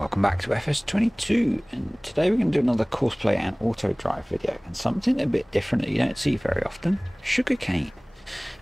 Welcome back to FS22 and today we're going to do another Courseplay and auto drive video and something a bit different that you don't see very often, sugarcane.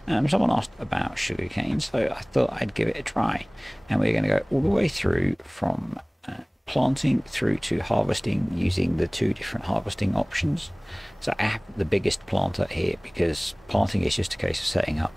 Um, someone asked about sugarcane so I thought I'd give it a try and we're going to go all the way through from uh, planting through to harvesting using the two different harvesting options. So I have the biggest planter here because planting is just a case of setting up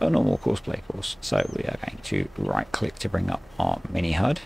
a normal Courseplay course. So we are going to right click to bring up our mini HUD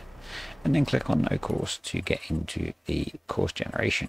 and then click on no course to get into the course generation.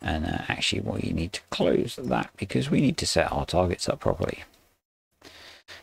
And uh, actually well you need to close that because we need to set our targets up properly.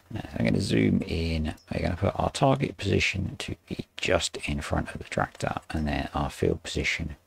Now, I'm going to zoom in. We're going to put our target position to be just in front of the tractor and then our field position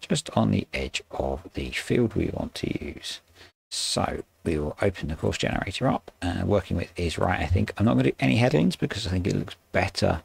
just on the edge of the field we want to use so we will open the course generator up. Uh, working with is right, I think. I'm not going to do any headlands because I think it looks better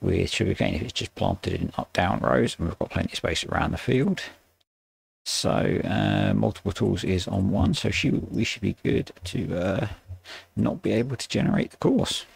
with sugarcane if it's just planted in up-down rows and we've got plenty of space around the field. So uh, multiple tools is on one, so she, we should be good to uh, not be able to generate the course.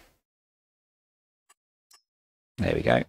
There we go.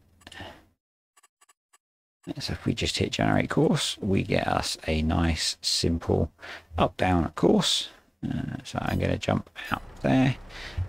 So if we just hit generate course, we get us a nice, simple up-down course. Uh, so I'm going to jump out there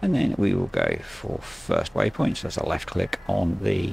and then we will go for first waypoint. So that's a left click on the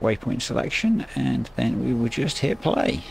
waypoint selection and then we will just hit play.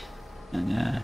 And uh,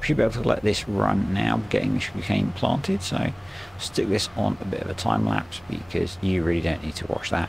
we should be able to let this run now, getting the sugarcane planted. So stick this on a bit of a time lapse because you really don't need to watch that.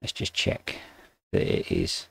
Let's just check that it is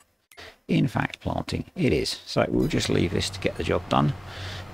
in fact planting. It is. So we'll just leave this to get the job done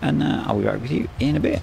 and uh, I'll be back with you in a bit.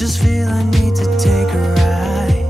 Just feel I need to take a ride.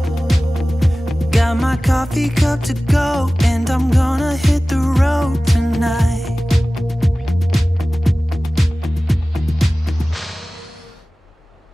Got my coffee cup to go, and I'm gonna hit the road tonight.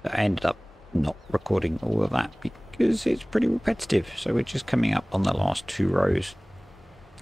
I ended up not recording all of that because it's pretty repetitive. So we're just coming up on the last two rows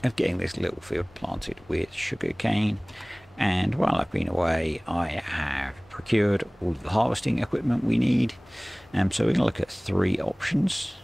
of getting this little field planted with sugarcane. And while I've been away, I have procured all the harvesting equipment we need. And so we're going to look at three options.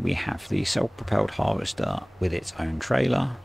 We have the self-propelled harvester with its own trailer.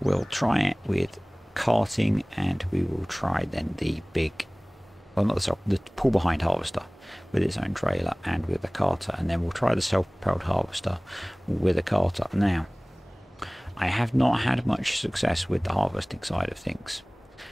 We'll try it with carting and we will try then the big well not the self the pull behind harvester with its own trailer and with a carter and then we'll try the self-propelled harvester with a carter now I have not had much success with the harvesting side of things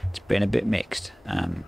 it's been a bit mixed um,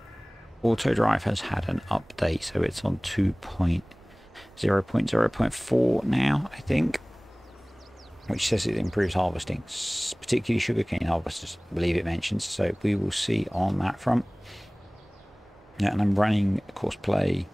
auto drive has had an update so it's on 2.0.0.4 now I think which says it improves harvesting, particularly sugarcane harvesters, I believe it mentions. So we will see on that front. Yeah, and I'm running of Courseplay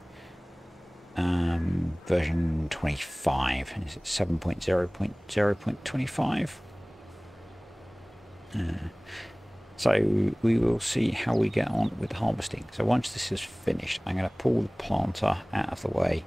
um, version 25, Is it 7.0.0.25. Uh, so we will see how we get on with harvesting. So once this is finished, I'm going to pull the planter out of the way.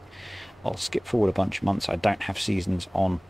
I'll skip forward a bunch of months. I don't have seasons on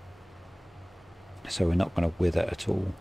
so we're not going to wither at all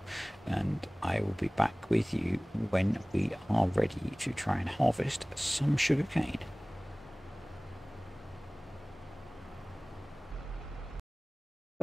and I will be back with you when we are ready to try and harvest some sugarcane.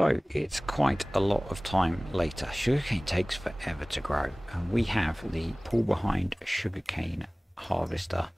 So it's quite a lot of time later. Sugarcane takes forever to grow and we have the pull behind sugarcane harvester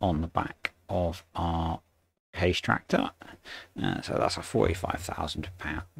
on the back of our case tractor. Uh, so that's a £45,000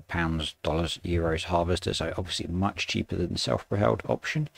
pounds, dollars, euros harvester. So obviously much cheaper than the self-propelled option.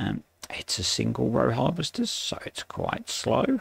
Um, it's a single row harvester, so it's quite slow.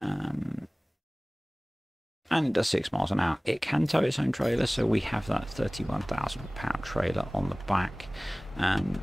Um, and it does six miles an hour. It can tow its own trailer, so we have that £31,000 trailer on the back. Um,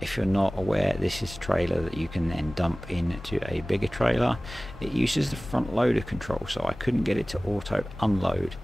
if you're not aware, this is a trailer that you can then dump into a bigger trailer. It uses the front loader control, so I couldn't get it to auto unload.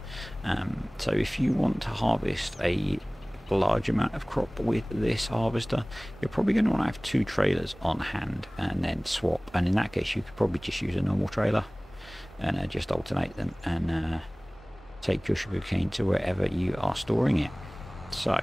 Um, so if you want to harvest a large amount of crop with this harvester, you're probably going to want to have two trailers on hand and then swap. And in that case, you could probably just use a normal trailer and uh, just alternate them and uh, take your sugarcane to wherever you are storing it. So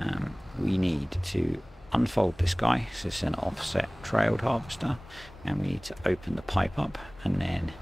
um, we need to unfold this guy. So it's an offset trailed harvester and we need to open the pipe up and then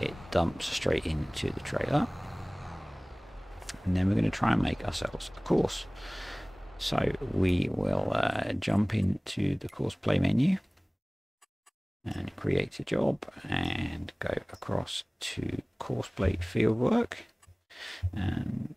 it dumps straight into the trailer. And then we're going to try and make ourselves a course. So we will uh, jump into the course play menu and create a job and go across to course play fieldwork and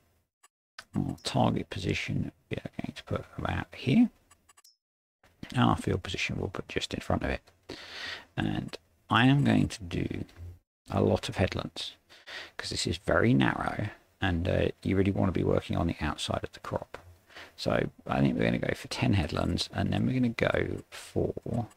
our target position we are going to put about here our field position we'll put just in front of it. And I am going to do a lot of headlands because this is very narrow and uh, you really want to be working on the outside of the crop. So I think we're going to go for 10 headlands and then we're going to go for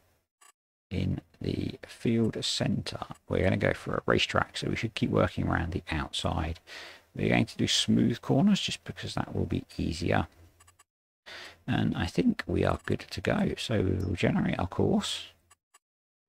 in the field center we're going to go for a racetrack so we should keep working around the outside we're going to do smooth corners just because that will be easier and I think we are good to go. So we will generate our course,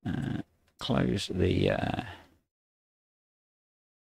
uh, close the uh,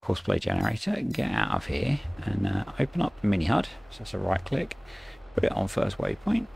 course play generator, get out of here and uh, open up the mini HUD. So that's a right click, put it on first waypoint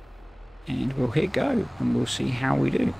and we'll hit go and we'll see how we do.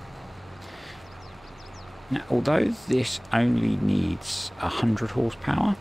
Now, although this only needs 100 horsepower,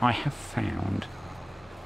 I have found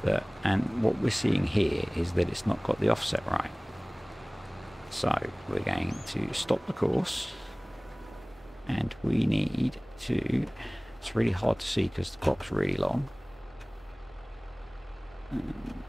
that and what we're seeing here is that it's not got the offset right. So we're going to stop the course and we need to it's really hard to see because the crop's really long. Um,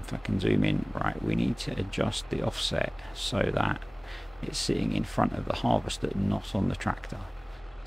if I can zoom in right we need to adjust the offset so that it's sitting in front of the harvester not on the tractor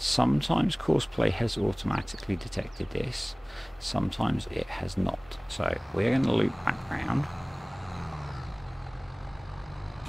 Sometimes Courseplay has automatically detected this, sometimes it has not. So we're going to loop back round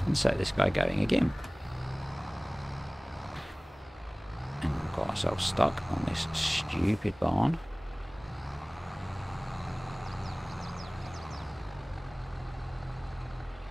and set this guy going again. And we've got ourselves stuck on this stupid barn.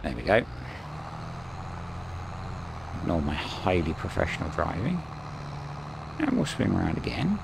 There we go. Ignore my highly professional driving. And we'll swing around again.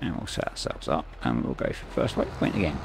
And we'll set ourselves up and we'll go for first waypoint again.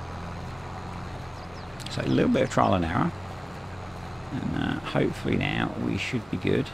So a little bit of trial and error. And uh, hopefully now we should be good.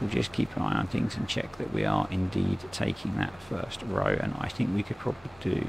We'll just keep an eye on things and check that we are indeed taking that first row. And I think we could probably do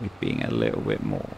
with being a little bit more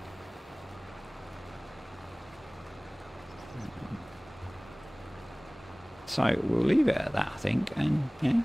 So we'll leave it at that, I think. And yeah,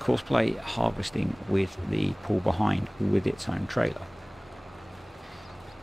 courseplay harvesting with the pull behind with its own trailer.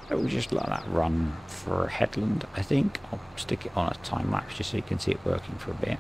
We'll just let that run for a headland, I think. I'll stick it on a time lapse just so you can see it working for a bit.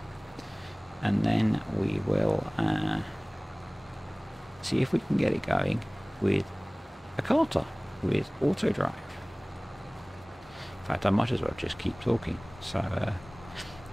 And then we will uh, see if we can get it going with a carter, with auto drive. In fact, I might as well just keep talking. So uh,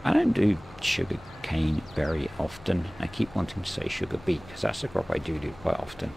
I don't do sugar cane very often. I keep wanting to say sugar beet because that's a crop I do do quite often.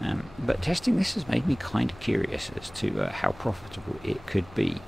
Um, but testing this has made me kind of curious as to uh, how profitable it could be,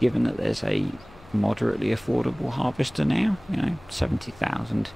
given that there's a moderately affordable harvester now. You know, seventy thousand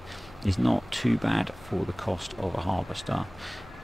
is not too bad for the cost of a harvester.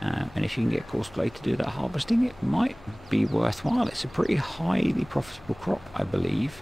Um, and if you can get Courseplay to do that harvesting, it might be worthwhile. It's a pretty highly profitable crop, I believe.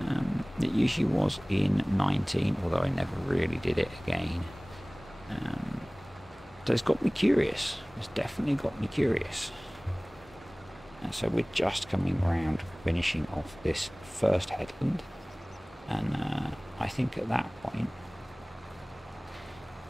Um, it usually was in 19, although I never really did it again. Um, so it's got me curious. It's definitely got me curious. And so we're just coming round, finishing off this first headland. And uh, I think at that point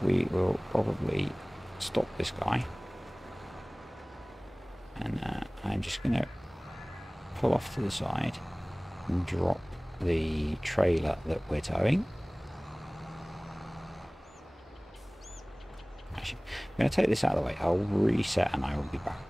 we will probably stop this guy. And uh, I'm just going to pull off to the side and drop the trailer that we're towing. Actually, I'm going to take this out of the way. I'll reset and I will be back.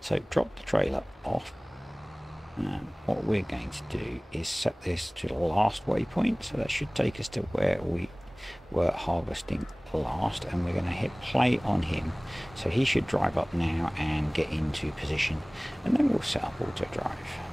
So drop the trailer off Um, what we're going to do is set this to the last waypoint, so that should take us to where we were harvesting last, and we're going to hit play on him. So he should drive up now and get into position, and then we'll set up auto drive.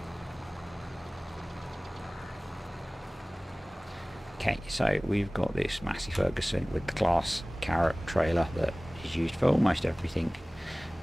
Okay, so we've got this Massey Ferguson with the class carrot trailer that is used for almost everything.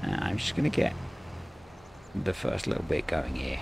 Uh, I'm just going to get the first little bit going here.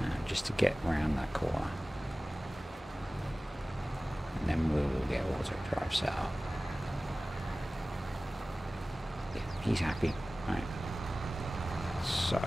Uh, just to get around that corner. And then we'll get auto drive set up. Yeah, he's happy. Right. So,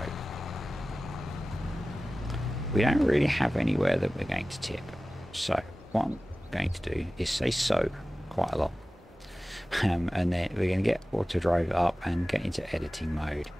we don't really have anywhere that we're going to tip. So what I'm going to do is say so quite a lot. Um, and then we're going to get auto drive up and get into editing mode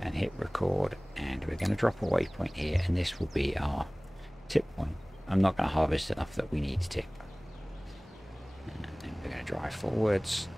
and hit record and we're going to drop a waypoint here and this will be our tip point. I'm not going to harvest enough that we need to tip. And then we're going to drive forwards.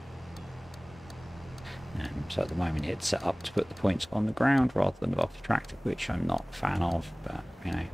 Um, so at the moment it's set up to put the points on the ground rather than above the tractor, which I'm not a fan of, but you know,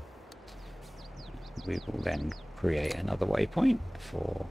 we will then create another waypoint for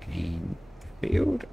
Cane Field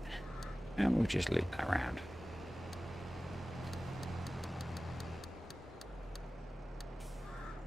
and we'll just loop that around.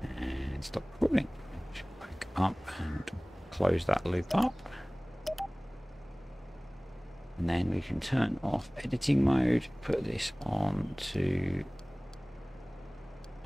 And stop recording. Back up and close that loop up. And then we can turn off editing mode, put this on to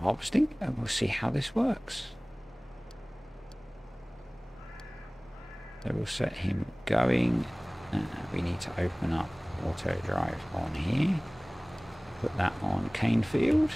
harvesting and we'll see how this works. So we'll set him going. Uh, we need to open up auto drive on here. Put that on Canefield.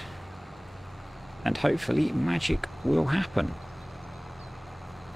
And hopefully magic will happen.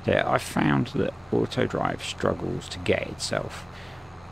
Yeah, I found that auto drive struggles to get itself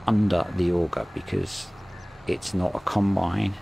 under the auger because it's not a combine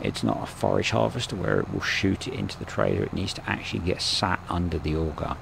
it's not a forage harvester where it will shoot it into the trailer it needs to actually get sat under the auger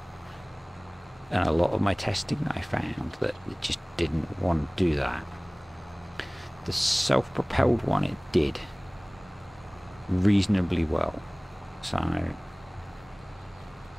and a lot of my testing I found that it just didn't want to do that. The self-propelled one it did reasonably well. So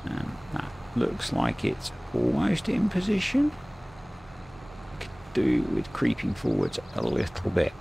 um, that looks like it's almost in position. Could do with creeping forwards a little bit.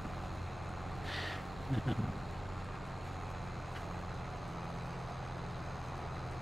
Um,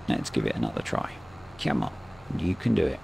let's give it another try. Come on. You can do it.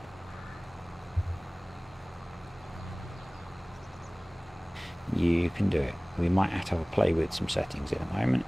You can do it. We might have to have a play with some settings in a moment.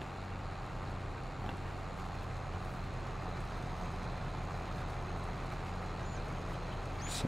So.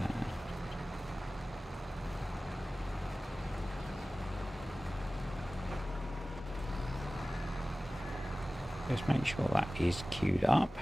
Just make sure that is queued up.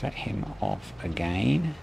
Set him off again.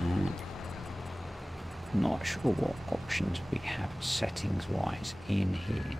And not sure what options we have settings wise in here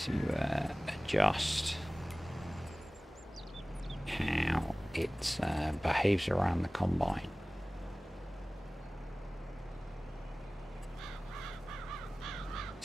to uh, adjust how it uh, behaves around the combine.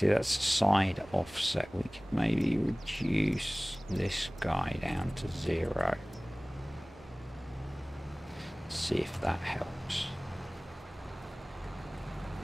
See, that's side offset. We could maybe reduce this guy down to zero. See if that helps.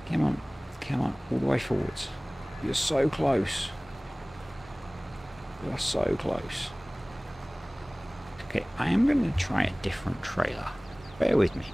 Come on, come on, all the way forwards. You're so close. You're so close. Okay, I am going to try a different trailer. Bear with me.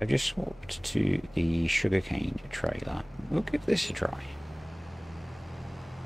I've just swapped to the sugarcane trailer. We'll give this a try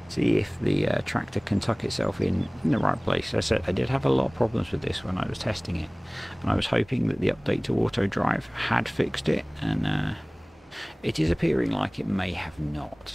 see if the uh, tractor can tuck itself in in the right place. As I said, I did have a lot of problems with this when I was testing it, and I was hoping that the update to auto drive had fixed it, and uh, it is appearing like it may have not.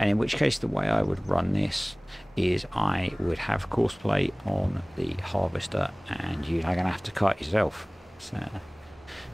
And in which case, the way I would run this is I would have course play on the harvester, and you're going to have to cut yourself. So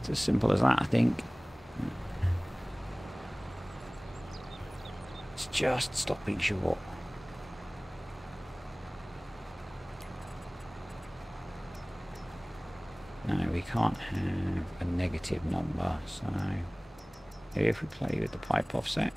it's as simple as that, I think. It's just stopping short. No, we can't have a negative number, so if we play with the pipe offset.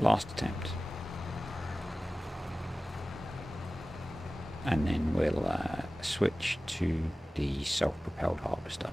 Last attempt. And then we'll uh, switch to the self-propelled harvester.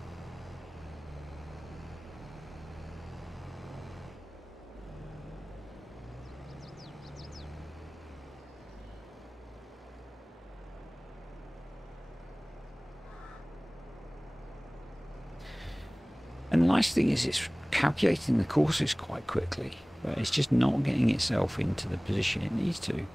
And the nice thing is it's calculating the courses quite quickly, but it's just not getting itself into the position it needs to.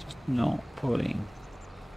Just not pulling.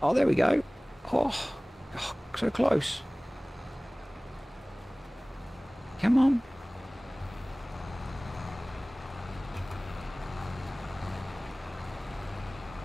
Oh, there we go. Oh, oh so close. Come on.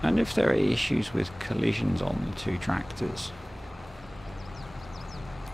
And if there are issues with collisions on the two tractors,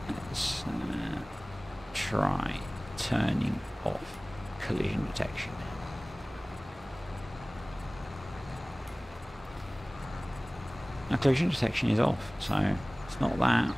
let's uh, try turning off collision detection. Now collision detection is off, so it's not that.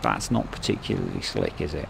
That's not particularly slick, is it?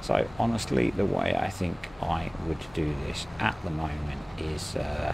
So honestly, the way I think I would do this at the moment is uh,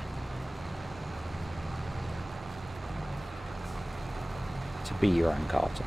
to be your own carter.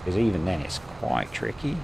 Because even then it's quite tricky.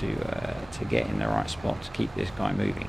To, uh, to get in the right spot to keep this guy moving.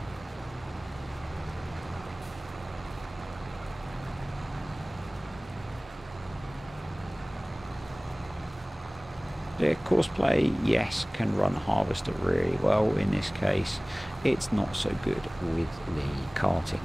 The course play, yes, can run Harvester really well. In this case, it's not so good with the carting.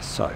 So,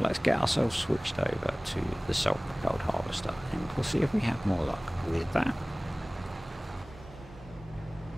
let's get ourselves switched over to the self-propelled harvester and we'll see if we have more luck with that.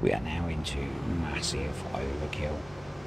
We are now into massive overkill,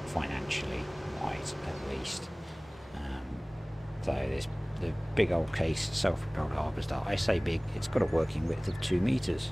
financially wise at least. Um, so this the big old case self-propelled harvester. I say big, it's got a working width of two meters.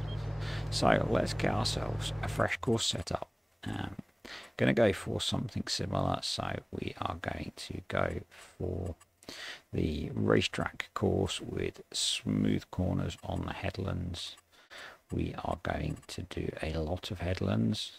So let's get ourselves a fresh course set up. Um, going to go for something similar. So we are going to go for the racetrack course with smooth corners on the headlands. We are going to do a lot of headlands.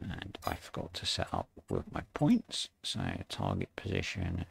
And I forgot to set up with my points. So target position,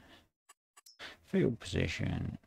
field position,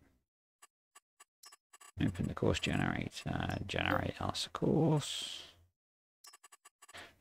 open the course generator, generate us a course.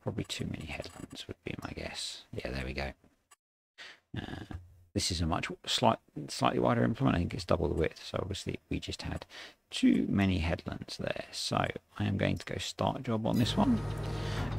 Probably too many headlands would be my guess. Yeah, there we go. Uh, this is a much slight, slightly wider implement. I think it's double the width. So obviously we just had too many headlands there. So I am going to go start job on this one.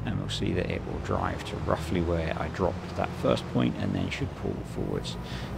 And we'll see that it will drive to roughly where I dropped that first point and then should pull forwards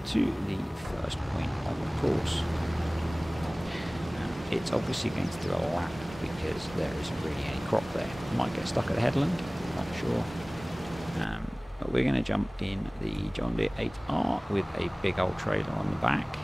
to the first point on the course. Um, it's obviously going to do a lap because there isn't really any crop there. Might get stuck at the headland, not sure. Um, but we're going to jump in the John Deere 8R with a big old trailer on the back.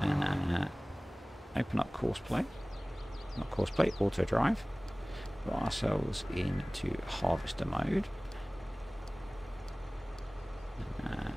And uh, open up course play. Not course play, auto drive. Put ourselves into harvester mode. Uh,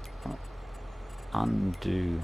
undo.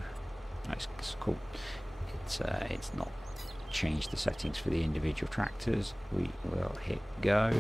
That's oh, cool. It's uh, it's not change the settings for the individual tractors. We will hit go.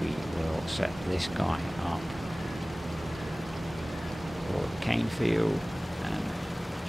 We will set this guy up for the cane field and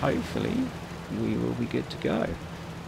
hopefully we will be good to go.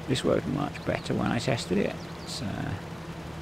This worked much better when I tested it. It's uh,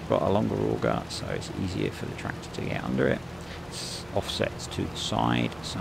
got a longer auger so it's easier for the tractor to get under it. It's offsets to the side so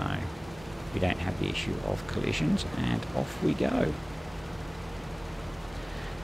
we don't have the issue of collisions and off we go.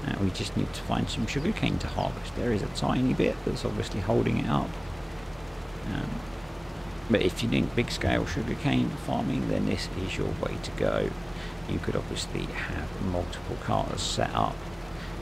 Uh, we just need to find some sugarcane to harvest. There is a tiny bit that's obviously holding it up. Um, but if you think big scale sugarcane farming, then this is your way to go. You could obviously have multiple carters set up,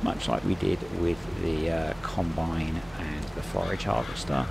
much like we did with the uh, combine and the forage harvester,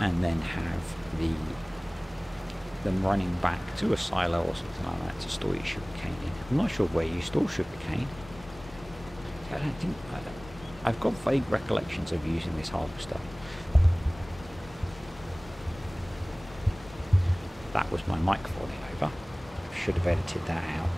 and then have the them running back to a silo or something like that to store your sugarcane in. I'm not sure where you store sugarcane I don't think I don't, I've got vague recollections of using this harvester. That was my mic falling over. Should have edited that out.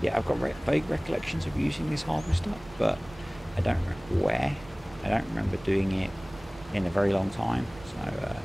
Yeah, I've got re vague recollections of using this harvester, but I don't remember where. I don't remember doing it in a very long time. So, uh,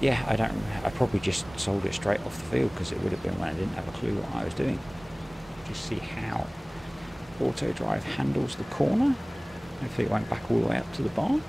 yeah, I don't. I probably just sold it straight off the field because it would have been when I didn't have a clue what I was doing. Just see how auto drive handles the corner. Hopefully, it won't back all the way up to the barn.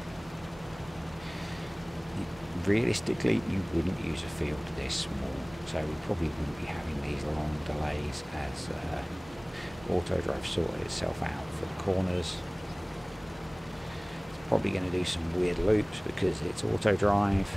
Realistically, you wouldn't use a field this small, so we probably wouldn't be having these long delays as uh, auto drive sorted itself out for the corners It's probably going to do some weird loops because it's auto drive.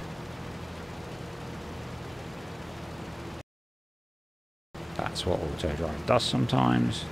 That's what auto drive does sometimes.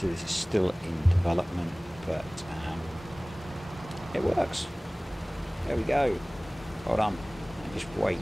So this is still in development, but um, it works. There we go. Hold on. Just wait.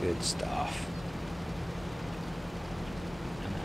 Good stuff.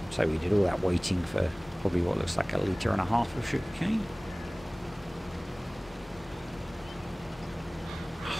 So we did all that waiting for probably what looks like a litre and a half of sugarcane.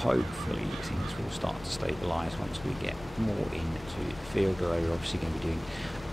Hopefully things will start to stabilise once we get more into the field, although we're obviously going to be doing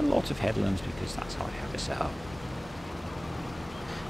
a lot of headlands because that's how I have it set up.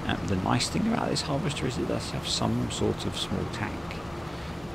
Um, the nice thing about this harvester is it does have some sort of small tank.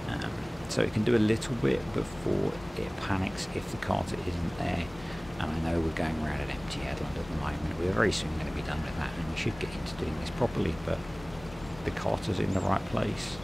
Um, so it can do a little bit before it panics if the carter isn't there and I know we're going around an empty headland at the moment. We're very soon going to be done with that and we should get into doing this properly, but the carter's in the right place.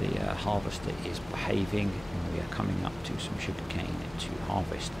The uh, harvester is behaving and we are coming up to some sugarcane to harvest.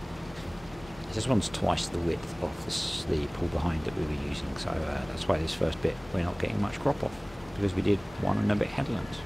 This one's twice the width of the pull behind that we were using, so uh, that's why this first bit we're not getting much crop off, because we did one and a bit headlands.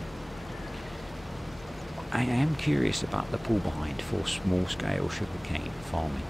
I am curious about the pull behind for small scale sugarcane farming.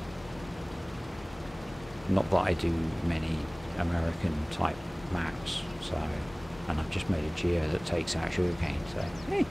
Not that I do many American type maps, so and I've just made a geo that takes out sugarcane. So hey.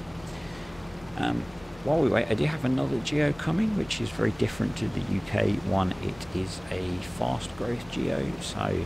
Um, while we wait, I do have another geo coming, which is very different to the UK one. It is a fast growth geo, so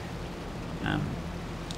um,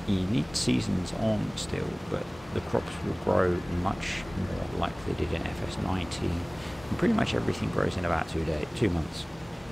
you need seasons on still, but the crops will grow much more like they did in FS19. And pretty much everything grows in about two days, two months.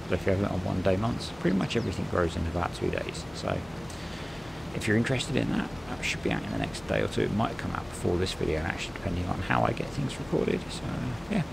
So if you have it on one day months, pretty much everything grows in about two days. So if you're interested in that, that should be out in the next day or two. It might come out before this video, actually, depending on how I get things recorded. So yeah.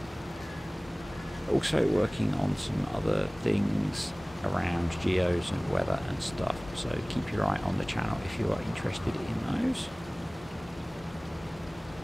Also working on some other things around geos and weather and stuff. So keep your eye on the channel if you are interested in those.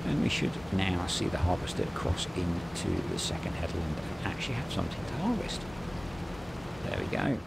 And we should now see the harvester cross into the second headland and actually have something to harvest. There we go.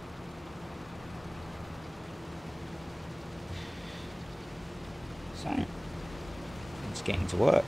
It's getting to work.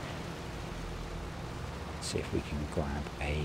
Let's see if we can grab a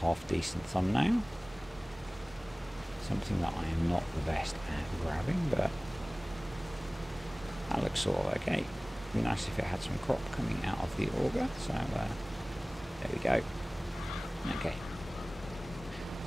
half decent thumbnail. Something that I am not the best at grabbing, but that looks sort of okay. It'd Be nice if it had some crop coming out of the auger. So uh, there we go. Okay.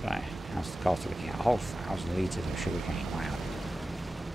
So how's the carter looking at? A whole thousand litres of sugarcane. Wow.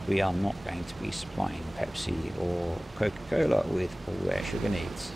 We are not going to be supplying Pepsi or Coca-Cola with all their sugar needs.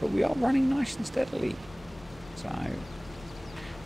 But we are running nice and steadily. So I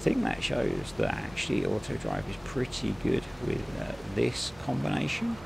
think that shows that actually auto drive is pretty good with uh, this combination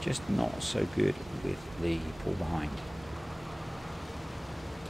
just not so good with the pull behind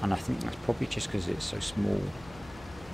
and I think that's probably just because it's so small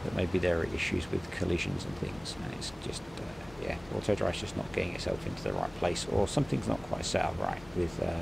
that maybe there are issues with collisions and things and it's just uh, yeah auto drive's just not getting itself into the right place or something's not quite set up right with uh,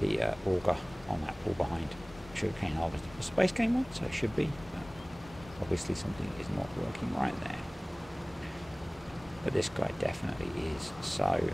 the uh, auger on that pull behind sugarcane harvester the space game one so it should be obviously something is not working right there. But this guy definitely is. So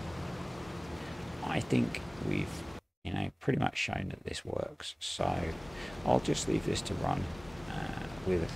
I think we've you know pretty much shown that this works. So I'll just leave this to run uh, with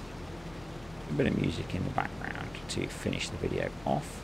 a bit of music in the background to finish the video off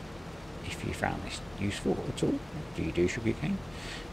if you found this useful at all do you do sugarcane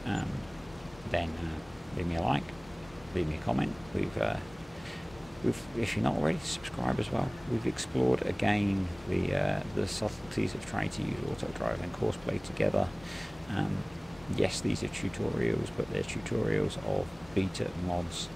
um, then uh, leave me a like leave me a comment we've uh, we've, if you're not already, subscribe as well. We've explored again the uh, the subtleties of trying to use auto drive and courseplay together. Um, yes, these are tutorials, but they're tutorials of beta mods,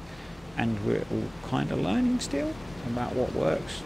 and we're all kind of learning still about what works.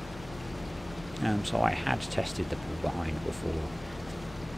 Um, so I had tested the pull behind before,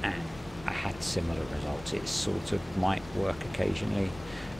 and I had similar results. It sort of might work occasionally,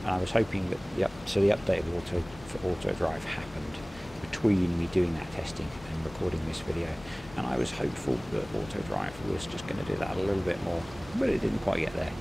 and I was hoping that the up, so the update of auto for auto drive happened between me doing that testing and recording this video, and I was hopeful that auto drive was just going to do that a little bit more, but it didn't quite get there.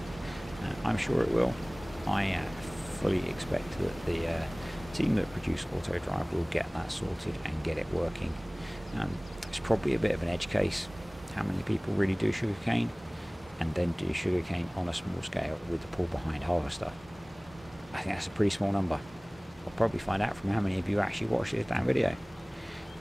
Uh, I'm sure it will. I uh, fully expect that the uh, team that produce auto drive will get that sorted and get it working. Um, it's probably a bit of an edge case. How many people really do sugarcane? And then do sugarcane on a small scale with the pull behind harvester. I think that's a pretty small number. I'll probably find out from how many of you actually watch this damn video.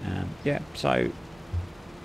Um, yeah, so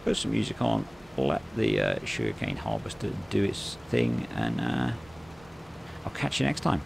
put some music on, let the uh, sugarcane harvester do its thing, and uh, I'll catch you next time.